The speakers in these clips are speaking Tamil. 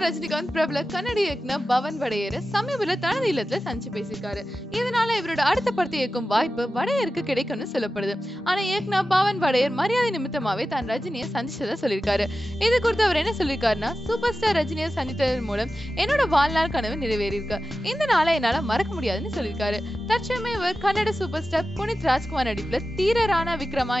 ரஜினிகாந்த் பிரபல கன்னட இயக்குனர் பவன் வடையர் சமீபத்தில் தனது இல்லத்துல சந்திச்சு பேசியிருக்காரு. இதனால இவரோட அடுத்த படத்தை இயக்கும் வாய்ப்பு வடையருக்கு கிடைக்கும்னு சொல்லப்படுது. ஆனா இயக்குனர் பவன் வடையர் மரியாதை நிமித்தமாவே தான் ரஜினியை சந்திச்சதை சொல்லியிருக்காரு. இது குறித்து அவர் என்ன சொல்லியிருக்காருன்னா சூப்பர் ஸ்டார் ரஜினியை சந்தித்ததன் மூலம் என்னோட வாழ்நாள் கனவு நிறைவேறியிருக்கு. இந்த நாளை என்னால மறக்க முடியாதுன்னு சொல்லியிருக்காரு. தற்சமயம் இவர் கன்னட சூப்பர் ஸ்டார் புனித் ராஜ்குமார் நடிப்புல தீரரானா விக்ரமா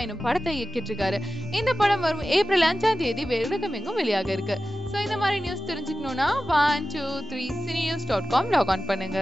எனும் படத்தை இயக்கிட்டு இருக்காரு. இந்த படம் வரும் ஏப்ரல் அஞ்சாம் தேதி உலகமெங்கும் வெளியாக இருக்கு. ஸோ இந்த மாதிரி நியூஸ் தெரிஞ்சுக்கணுன்னா one two three cine news dot com log on பண்ணுங்க.